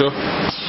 to